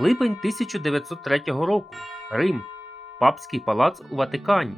Липень 1903 року. Рим. Папський палац у Ватикані.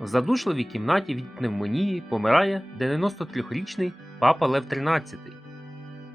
В задушливій кімнаті від пневмонії помирає 93-річний папа Лев XIII.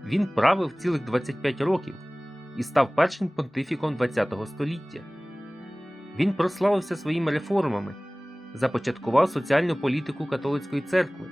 Він правив цілих 25 років і став першим понтифіком ХХ століття. Він прославився своїми реформами, започаткував соціальну політику католицької церкви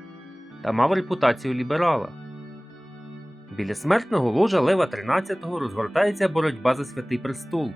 та мав репутацію ліберала. Біля смертного ложа Лева XIII розгортається боротьба за святий престол.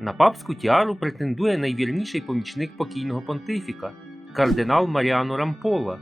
На папську тіару претендує найвірніший помічник покійного понтифіка кардинал Маріано Рампола,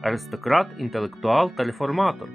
аристократ, інтелектуал та реформатор.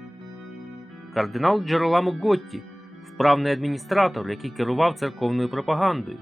Кардинал Джероламо Готті, вправний адміністратор, який керував церковною пропагандою.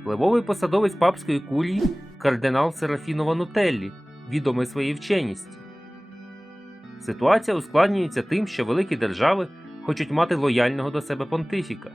Впливовий посадовець папської курії кардинал Серафіно Ванутеллі, відомий своєю вченістю. Ситуація ускладнюється тим, що великі держави хочуть мати лояльного до себе понтифіка.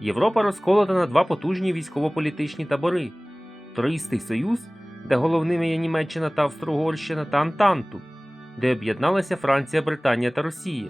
Європа розколота на два потужні військово-політичні табори: Троїстий Союз, де головними є Німеччина та Австро-Угорщина, та Антанту, де об'єдналися Франція, Британія та Росія.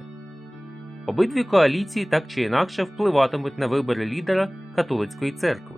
Обидві коаліції так чи інакше впливатимуть на вибори лідера католицької церкви.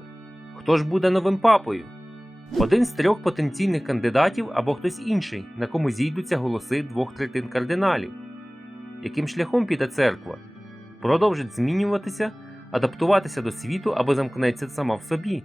Хто ж буде новим папою? Один з трьох потенційних кандидатів або хтось інший, на кому зійдуться голоси двох третин кардиналів. Яким шляхом піде церква? Продовжить змінюватися, адаптуватися до світу або замкнеться сама в собі?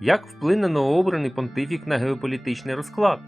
Як вплине новообраний понтифік на геополітичний розклад?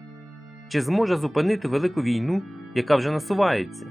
Чи зможе зупинити велику війну, яка вже насувається?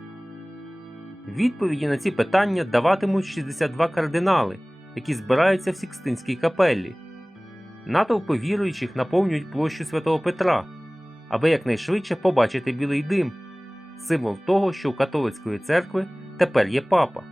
Відповіді на ці питання даватимуть 62 кардинали, які збираються в Сікстинській капеллі. Натовпи віруючих наповнюють площу святого Петра, аби якнайшвидше побачити білий дим, символ того, що у католицької церкви тепер є папа.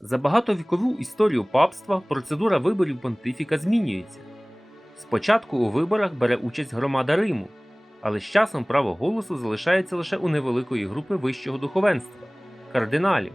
За багатовікову історію папства процедура виборів понтифіка змінюється. Спочатку у виборах бере участь громада Риму, але з часом право голосу залишається лише у невеликої групи вищого духовенства кардиналів.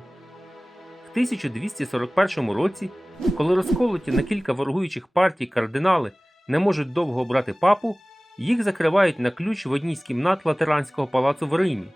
В 1241 році, коли розколоті на кілька ворогуючих партій кардинали не можуть довго обрати папу, їх закривають на ключ в одній з кімнат Латеранського палацу в Римі.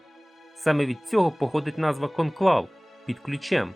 Саме від цього походить назва конклав під ключем.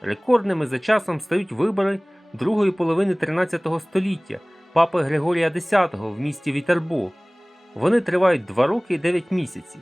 Рекордними за часом стають вибори другої половини 13 століття папи Григорія X в місті Вітербо. Вони тривають 2 роки і 9 місяців.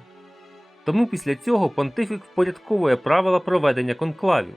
Тому після цього понтифік впорядковує правила проведення конклавів.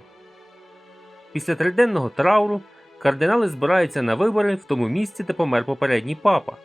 Після триденного трауру кардинали збираються на вибори в тому місці, де помер попередній папа.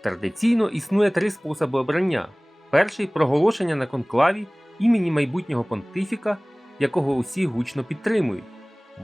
Традиційно існує три способи обрання: перший проголошення на конклаві імені майбутнього понтифіка, якого усі гучно підтримують.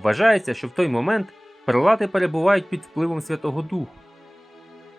Вважається, що в той момент прилати перебувають під впливом Святого Духу.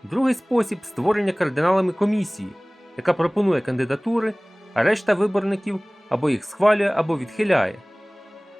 Другий спосіб створення кардиналами комісії, яка пропонує кандидатури, а решта виборників або їх схвалює, або відхиляє.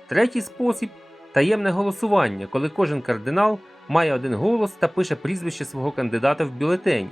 Третій спосіб таємне голосування, коли кожен кардинал має один голос та пише прізвище свого кандидата в бюлетені.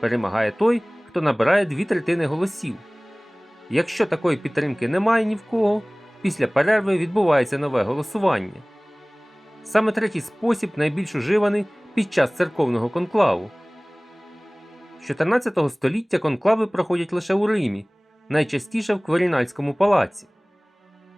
Перемагає той, хто набирає дві третини голосів. Якщо такої підтримки немає ні в кого, після перерви відбувається нове голосування. Саме третій спосіб найбільш уживаний під час церковного конклаву. З 14 століття конклави проходять лише у Римі, найчастіше в Кверінальському палаці.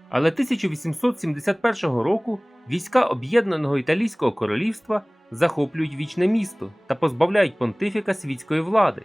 Але 1871 року війська Об'єднаного Італійського королівства захоплюють вічне місто та позбавляють понтифіка світської влади.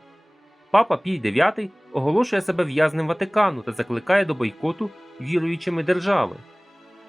Папа Пій IX оголошує себе в'язнем Ватикану та закликає до бойкоту віруючими держави.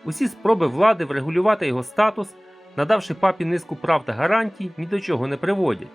Усі спроби влади врегулювати його статус, надавши папі низку прав та гарантій, ні до чого не приводять.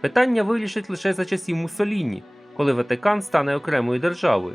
Питання вирішить лише за часів Муссоліні, коли Ватикан стане окремою державою.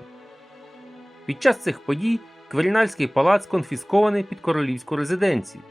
Під час цих подій Кверінальський палац конфіскований під королівську резиденцію.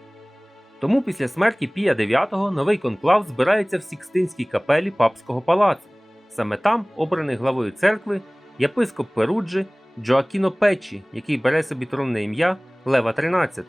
Тому після смерті Пія IX новий конклав збирається в Сікстинській капелі папського палацу. Саме там обраний главою церкви єпископ Перуджі Джоакіно Печі, який бере собі тронне ім'я Лева XIII.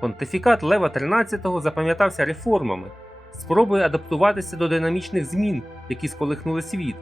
Понтифікат Лева XIII запам'ятався реформами, спробою адаптуватися до динамічних змін, які сколихнули світ.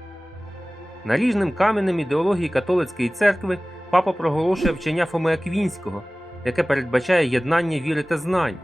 Наріжним каменем ідеології католицької церкви папа проголошує вчення Фоми Аквінського, яке передбачає єднання віри та знань.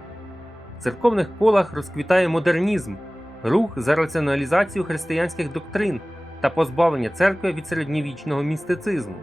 В церковних колах розквітає модернізм, рух за раціоналізацію християнських доктрин та позбавлення церкви від середньовічного містицизму.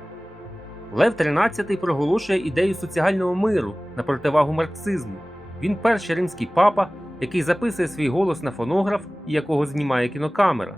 Лев XIII проголошує ідею соціального миру на противагу марксизму. Він перший римський папа, який записує свій голос на фонограф і якого знімає кінокамера.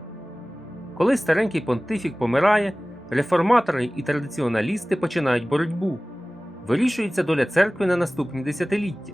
Коли старенький понтифік помирає, реформатори і традиціоналісти починають боротьбу. Вирішується доля церкви на наступні десятиліття.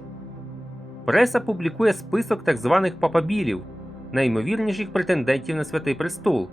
Преса публікує список так званих папабілів, найімовірніших претендентів на святий престол.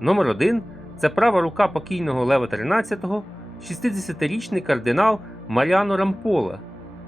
Номер 1 це права рука покійного Лева XIII, 60-річний кардинал Маріано Рампола,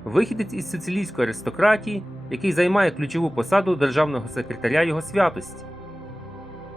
вихідець із сицилійської аристократії, який займає ключову посаду державного секретаря його святості.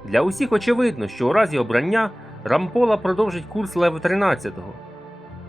Для усіх очевидно, що у разі обрання Рампола продовжить курс Лева XIII.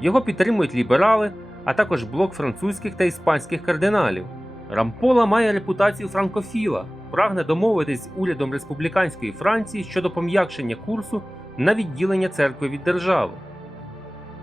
Його підтримують ліберали, а також блок французьких та іспанських кардиналів. Рампола має репутацію франкофіла, прагне домовитись з урядом республіканської Франції щодо пом'якшення курсу на відділення церкви від держави.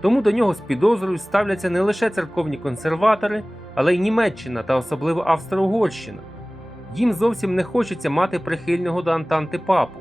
Тому до нього з підозрою ставляться не лише церковні консерватори, але й Німеччина та особливо Австро-Угорщина. Їм зовсім не хочеться мати прихильного до Антанти папу.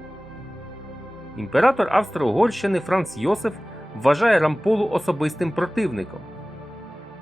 Імператор Австро-Угорщини Франц Йосиф вважає Рамполу особистим противником.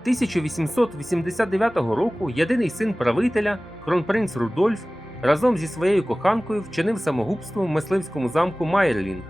1889 року єдиний син правителя, кронпринц Рудольф, разом зі своєю коханкою вчинив самогубство в мисливському замку Майерлінг,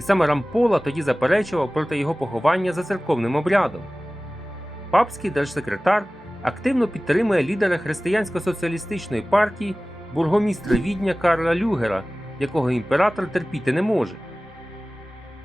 і саме Рампола тоді заперечував проти його поховання за церковним обрядом. Папський держсекретар активно підтримує лідера християнсько-соціалістичної партії бургомістра Відня Карла Люгера, якого імператор терпіти не може.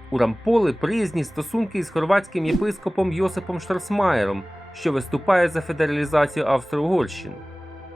У Рамполи приязні стосунки із хорватським єпископом Йосипом Штросмаєром, що виступає за федералізацію Австро-Угорщини.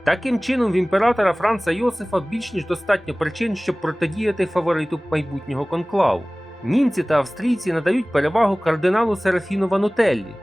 Таким чином, в імператора Франца Йосифа більш ніж достатньо причин, щоб протидіяти фавориту майбутнього конклаву. Німці та австрійці надають перевагу кардиналу Серафіну Ванутеллі.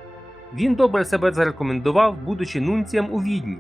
Він добре себе зарекомендував, будучи нунцієм у Відні.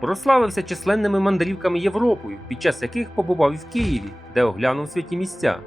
Прославився численними мандрівками Європою, під час яких побував і в Києві, де оглянув святі місця.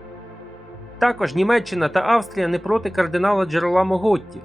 Також Німеччина та Австрія не проти кардинала Джероламо Готті,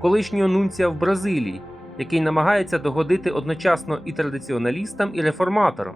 колишнього нунція в Бразилії, який намагається догодити одночасно і традиціоналістам, і реформаторам.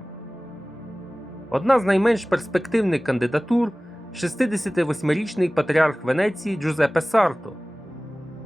Одна з найменш перспективних кандидатур 68-річний патріарх Венеції Джузеппе Сарто.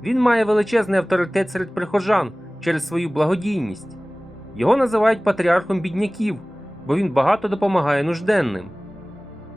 Він має величезний авторитет серед прихожан через свою благодійність. Його називають патріархом бідняків, бо він багато допомагає нужденним.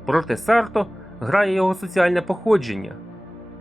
Проти Сарто грає його соціальне походження.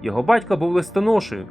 Його батько був листоношею,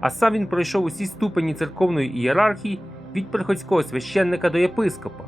а сам він пройшов усі ступені церковної ієрархії від приходського священника до єпископа.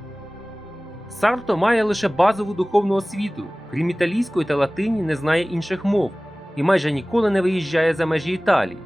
Сарто має лише базову духовну освіту, крім італійської та латині, не знає інших мов і майже ніколи не виїжджає за межі Італії.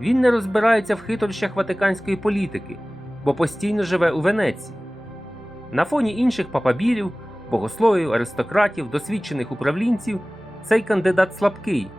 Він не розбирається в хитрощах ватиканської політики, бо постійно живе у Венеції. На фоні інших папабілів, богословів, аристократів, досвідчених управлінців цей кандидат слабкий.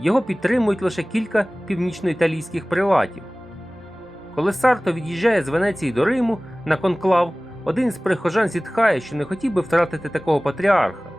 Його підтримують лише кілька північноіталійських прилатів. Коли Сарто від'їжджає з Венеції до Риму на конклав, один з прихожан зітхає, що не хотів би втратити такого патріарха.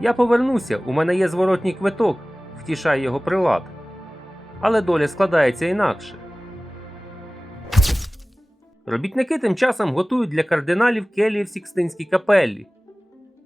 Я повернуся, у мене є зворотній квиток, втішає його прилад. Але доля складається інакше. Робітники тим часом готують для кардиналів келії в Сікстинській капеллі,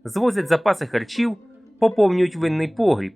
звозять запаси харчів, поповнюють винний погріб.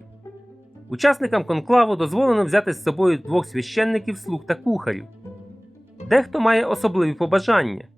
Учасникам конклаву дозволено взяти з собою двох священників, слуг та кухарів. Дехто має особливі побажання.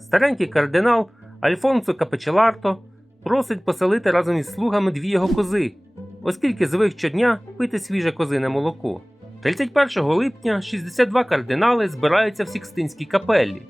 Старенький кардинал Альфонсо Капечеларто просить поселити разом із слугами дві його кози, оскільки звик щодня пити свіже козине молоко. 31 липня 62 кардинали збираються в Сікстинській капеллі.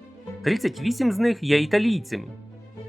38 з них є італійцями,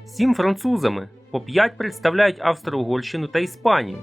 7 французами, по 5 представляють Австро-Угорщину та Іспанію,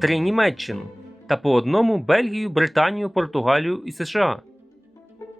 3 Німеччину та по одному Бельгію, Британію, Португалію і США.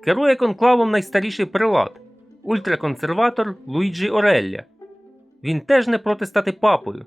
Керує конклавом найстаріший прилад, ультраконсерватор Луїджі Орелля. Він теж не проти стати папою.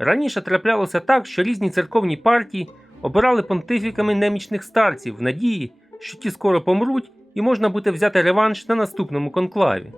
Раніше траплялося так, що різні церковні партії обирали понтифіками немічних старців в надії, що ті скоро помруть і можна буде взяти реванш на наступному конклаві.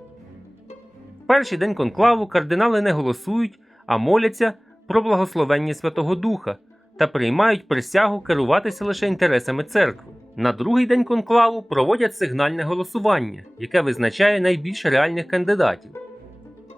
В перший день конклаву кардинали не голосують, а моляться про благословення Святого Духа та приймають присягу керуватися лише інтересами церкви. На другий день конклаву проводять сигнальне голосування, яке визначає найбільш реальних кандидатів.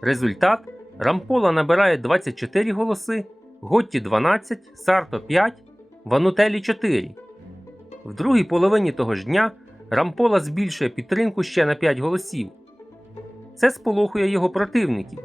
Результат Рампола набирає 24 голоси, Готті 12, Сарто 5, Ванутелі 4. В другій половині того ж дня Рампола збільшує підтримку ще на 5 голосів. Це сполохує його противників.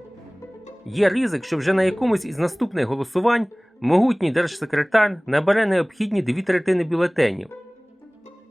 Є ризик, що вже на якомусь із наступних голосувань могутній держсекретар набере необхідні дві третини бюлетенів.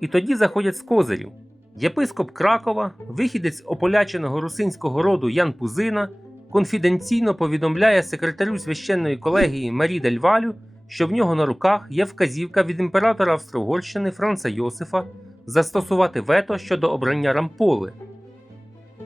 І тоді заходять з козирів. Єпископ Кракова, вихідець ополяченого русинського роду Ян Пузина, конфіденційно повідомляє секретарю священної колегії Марі Дель Валю, що в нього на руках є вказівка від імператора Австро-Угорщини Франца Йосифа застосувати вето щодо обрання рамполи.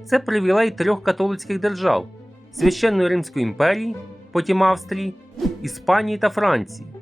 Це привілей трьох католицьких держав Священної Римської імперії, потім Австрії, Іспанії та Франції.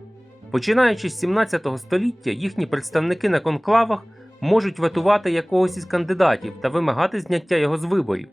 Починаючи з 17 століття, їхні представники на конклавах можуть ветувати якогось із кандидатів та вимагати зняття його з виборів.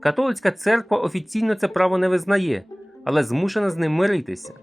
Католицька церква офіційно це право не визнає, але змушена з ним миритися.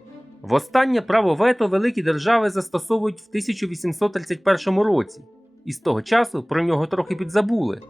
Востаннє право вето великі держави застосовують в 1831 році, і з того часу про нього трохи підзабули.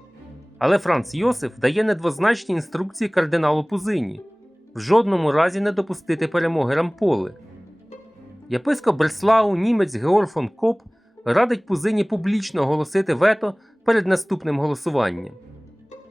Але Франц Йосиф дає недвозначні інструкції кардиналу Пузині в жодному разі не допустити перемоги Рамполи. Єпископ Бреслау, німець Георг фон Коп радить Пузині публічно оголосити вето перед наступним голосуванням.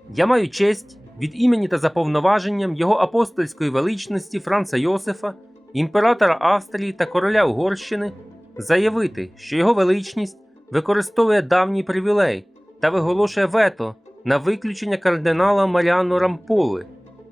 Я маю честь від імені та за повноваженням його апостольської величності Франца Йосифа, імператора Австрії та короля Угорщини заявити, що його величність використовує давній привілей та виголошує вето на виключення кардинала Маріано Рамполи,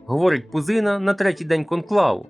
говорить Пузина на третій день конклаву.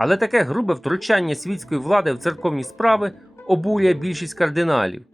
Але таке грубе втручання світської влади в церковні справи обурює більшість кардиналів.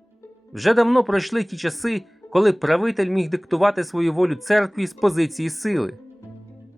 Вже давно пройшли ті часи, коли правитель міг диктувати свою волю церкві з позиції сили.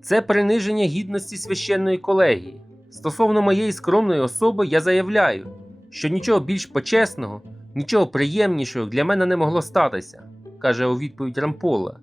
Це приниження гідності священної колегії. Стосовно моєї скромної особи, я заявляю, що нічого більш почесного, нічого приємнішого для мене не могло статися, каже у відповідь Рампола.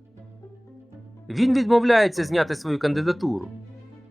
Він відмовляється зняти свою кандидатуру,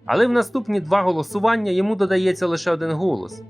але в наступні два голосування йому додається лише один голос.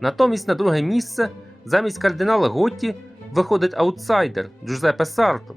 Натомість на друге місце замість кардинала Готті виходить аутсайдер Джузеппе Сарто.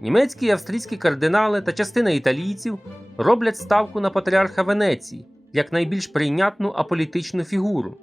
Німецькі і австрійські кардинали та частина італійців роблять ставку на патріарха Венеції як найбільш прийнятну аполітичну фігуру.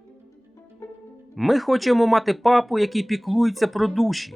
Ми хочемо мати папу, який піклується про душі,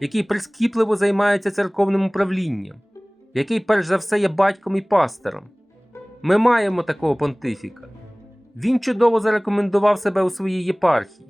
який прискіпливо займається церковним управлінням, який перш за все є батьком і пастором. Ми маємо такого понтифіка. Він чудово зарекомендував себе у своїй єпархії.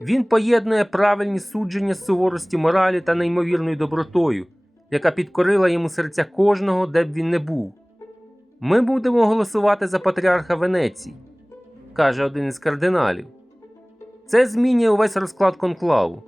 Він поєднує правильні судження з суворості моралі та неймовірною добротою, яка підкорила йому серця кожного, де б він не був. Ми будемо голосувати за патріарха Венеції, каже один із кардиналів. Це змінює увесь розклад конклаву.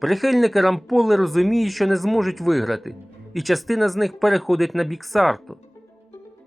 Прихильники Рамполи розуміють, що не зможуть виграти, і частина з них переходить на бік Сарту.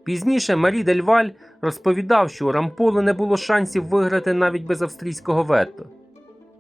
Пізніше Марі Дельваль розповідав, що у Рамполи не було шансів виграти навіть без австрійського вето.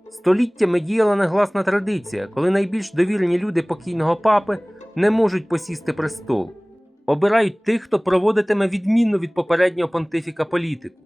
Століттями діяла негласна традиція, коли найбільш довірені люди покійного папи не можуть посісти престол, обирають тих, хто проводитиме відмінну від попереднього понтифіка політику.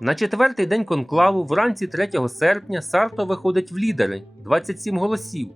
На четвертий день конклаву, вранці 3 серпня, Сарто виходить в лідери 27 голосів.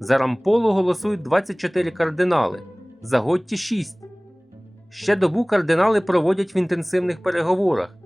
За Рамполу голосують 24 кардинали, за Готті 6. Ще добу кардинали проводять в інтенсивних переговорах,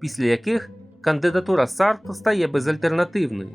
після яких кандидатура Сарто стає безальтернативною.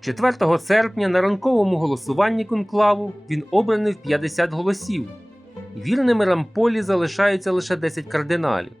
4 серпня на ранковому голосуванні конклаву він обраний в 50 голосів. Вірними Рамполі залишаються лише 10 кардиналів.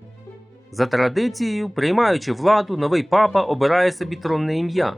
За традицією, приймаючи владу, новий папа обирає собі тронне ім'я.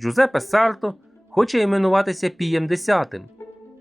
Джузеппе Сарто хоче іменуватися Пієм X.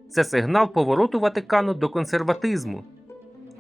Це сигнал повороту Ватикану до консерватизму.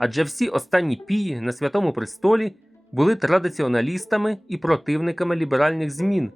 Адже всі останні пії на святому престолі були традиціоналістами і противниками ліберальних змін.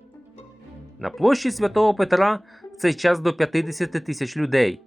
На площі святого Петра в цей час до 50 тисяч людей.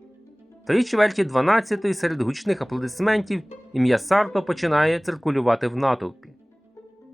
Три чверті 12-ї серед гучних аплодисментів ім'я Сарто починає циркулювати в натовпі.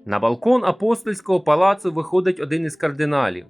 На балкон апостольського палацу виходить один із кардиналів.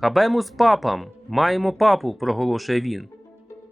Хабемус папам, маємо папу, проголошує він.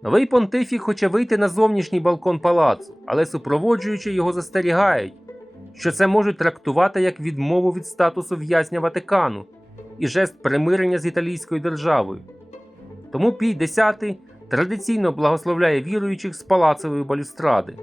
Новий понтифік хоче вийти на зовнішній балкон палацу, але супроводжуючи його застерігають, що це можуть трактувати як відмову від статусу в'язня Ватикану і жест примирення з італійською державою. Тому Пій X традиційно благословляє віруючих з палацової балюстради.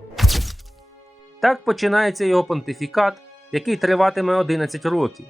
Так починається його понтифікат, який триватиме 11 років.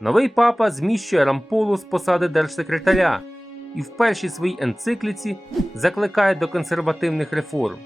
Новий папа зміщує Рамполу з посади держсекретаря і в першій своїй енцикліці закликає до консервативних реформ.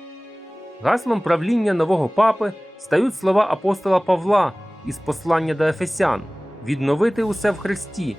Гаслом правління нового папи стають слова апостола Павла із послання до Ефесян відновити усе в Христі.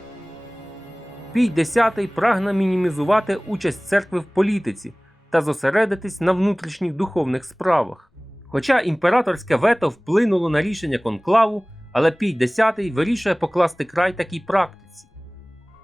Пій X прагне мінімізувати участь церкви в політиці та зосередитись на внутрішніх духовних справах. Хоча імператорське вето вплинуло на рішення конклаву, але Пій X вирішує покласти край такій практиці.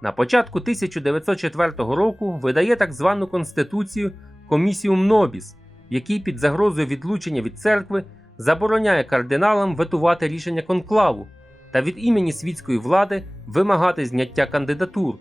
На початку 1904 року видає так звану конституцію Комісіум Нобіс, в якій під загрозою відлучення від церкви забороняє кардиналам ветувати рішення конклаву та від імені світської влади вимагати зняття кандидатур.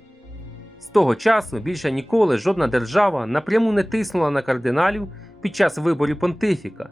З того часу більше ніколи жодна держава напряму не тиснула на кардиналів під час виборів понтифіка.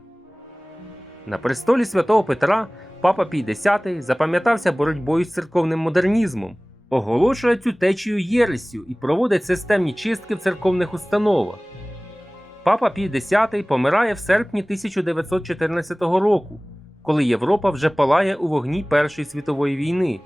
На престолі святого Петра папа Пій X запам'ятався боротьбою з церковним модернізмом, оголошує цю течію єресю і проводить системні чистки в церковних установах. Папа Пій X помирає в серпні 1914 року, коли Європа вже палає у вогні Першої світової війни.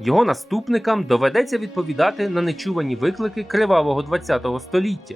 Його наступникам доведеться відповідати на нечувані виклики кривавого ХХ століття.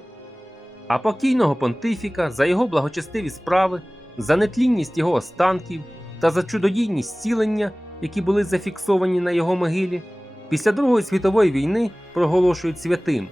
А покійного понтифіка за його благочестиві справи, за нетлінність його останків та за чудодійні зцілення, які були зафіксовані на його могилі, після Другої світової війни проголошують святим.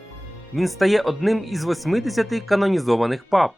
Він стає одним із 80 канонізованих пап.